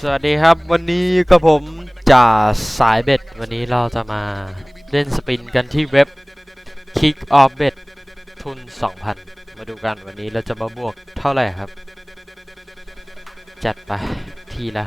สวัสดีครับวันนี้กับผมจ่าสายเบ็ด วันนี้เราจะมาเล่นสปินกันที่เว็บ Kick Off Bet ทุน 2,000 มาดูกันวันนี้เราจะมาบวกเท่าไหร่ครับ จัดไป ทีละ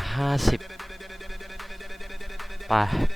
50 ไป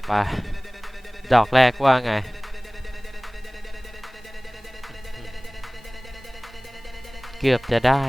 ไปดอกแรกว่าไงเกือบจะได้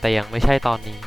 แต่ยังไม่ใช่ตอนนี้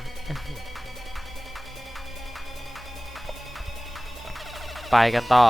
ไปกันต่อ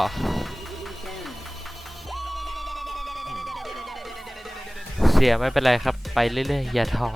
เสียไม่เป็นไรครับ ไปเรื่อยๆ อย่าท้อ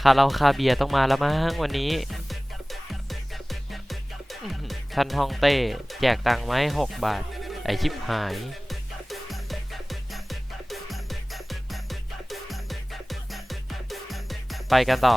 คาเราคาเบียร์ต้องมาแล้วมั้งวันนี้ท่านฮองเต้ แจกตังค์ไหมาให้หกบาท ไอชิบหาย ไปกันต่อ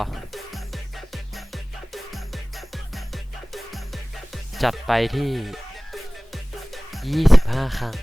จัดไปที่ 25 ครั้ง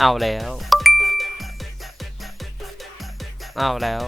เอาแล้ว เอาแล้ว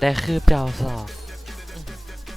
ได้คืบเจ้าสอบ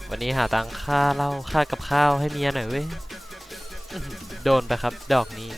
วันนี้หาตังค่าเหล้าค่ากับข้าวให้เมียหน่อยเว้ย โดนไปครับ ดอกนี้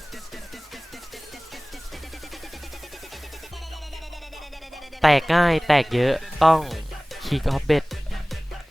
แตกง่ายแตกเยอะต้อง Kick Off Bet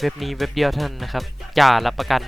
เว็บนี้เว็บเดียวเท่านั้นนะครับจ่ารับประกัน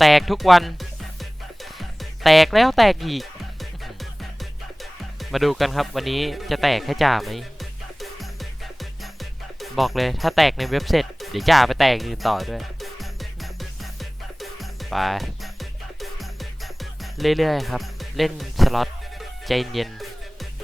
แตกทุกวัน แตกแล้วแตกอีก มาดูกันครับวันนี้จะแตกให้จ่าไหมบอกเลยถ้าแตกในเว็บเสร็จเดี๋ยวจ่าไปแตกอื่นต่อด้วยไปเรื่อยๆครับ เล่นสล็อตใจเย็น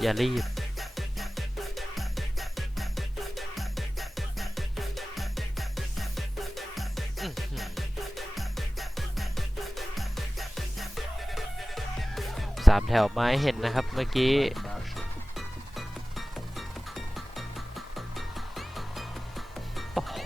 อย่ารีบ สามแถวไม้เห็นนะครับเมื่อกี้ โอ้โห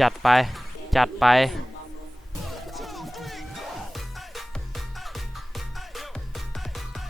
จัดไป จัดไป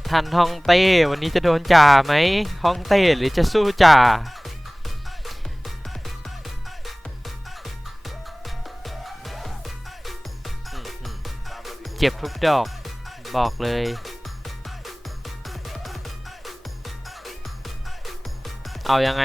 ทันฮองเต้ วันนี้จะโดนจ่าไหมฮองเต้หรือจะสู้จ่า เจ็บทุกดอกบอกเลย เอายังไง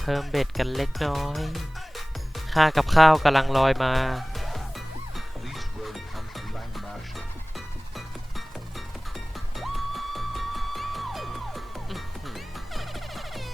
เพิ่มเบ็ดกันเล็กน้อย ค่ากับข้าวกำลังลอยมา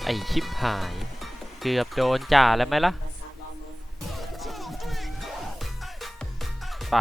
ไอชิปหาย เกือบโดนจ่าแล้วไหมล่ะไป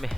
แม่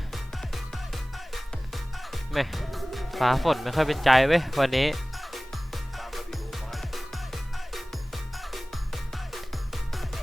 แม่ฟ้าฝนไม่ค่อยเป็นใจเว้ยวันนี้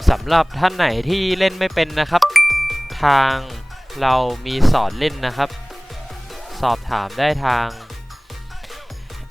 สำหรับท่านไหนที่เล่นไม่เป็นนะครับ ทาง เรามีสอนเล่นนะครับ สอบถามได้ทาง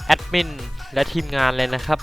แอดมินและทีมงานเลยนะครับ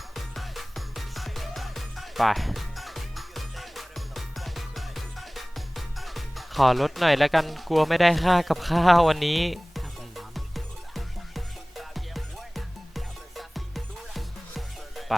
ไป ขอลดหน่อยแล้วกันกลัวไม่ได้ค่ากับข้าววันนี้ไป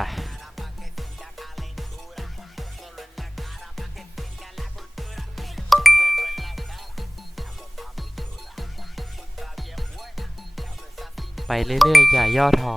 ไปเรื่อยๆ อย่าย่อท้อ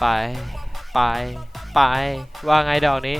ไป ไป ไป ว่าไงดอกนี้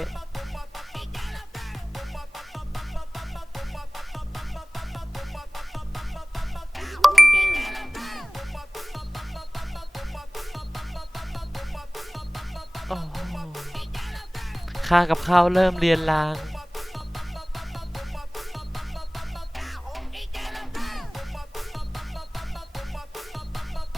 ค่ากับข้าวเริ่มเรียนลาง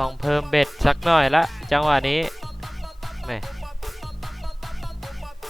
ต้องเพิ่มเบ็ดสักหน่อยละ จังหวะนี้แม่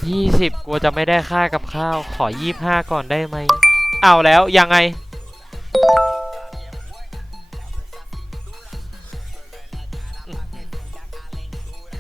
ยี่สิบกลัวจะไม่ได้ค่ากับข้าว ขอยี่ห้าก่อนได้ไหม เอาแล้วยังไง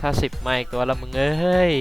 ถ้าสิบไม่ตัวละมึงเอ้ย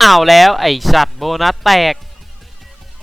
เอาแล้วไอสัตว์โบนัสแตก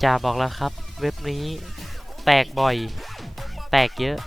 จ่าบอกแล้วครับ เว็บนี้แตกบ่อย แตกเยอะ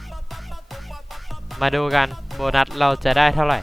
มาดูกันโบนัสเราจะได้เท่าไหร่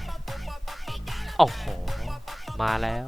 โอ้โห มาแล้ว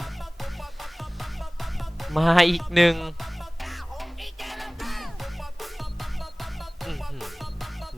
มาอีกหนึ่ง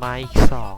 มาอีกสอง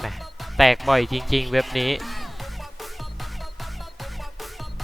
แหมแตกบ่อยจริง ๆ เว็บนี้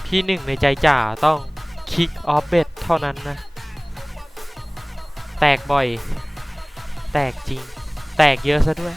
พี่หนึ่งในใจจ่าต้อง Kick Off Bet เท่านั้นนะ แตกบ่อย แตกจริง แตกเยอะซะด้วย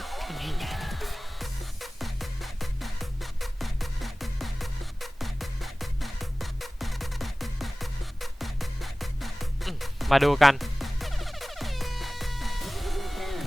มาดูกัน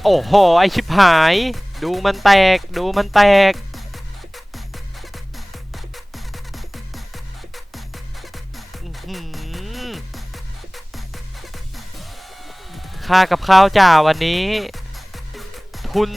โอ้โห ไอชิบหาย ดูมันแตก ดูมันแตกอื้อหือค่ากับข้าวจ่าวันนี้ ทุน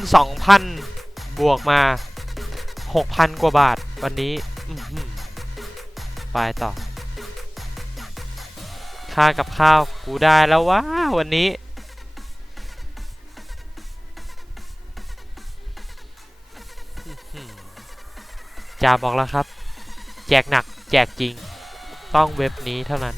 2,000 บวกมา 6,000 กว่าบาทวันนี้ ไปต่อ ค่ากับข้าวกูได้แล้วว้าวันนี้ จ่าบอกแล้วครับ แจกหนัก แจกจริง ต้องเว็บนี้เท่านั้น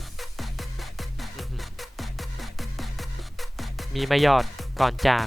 มีมายอดก่อนจาก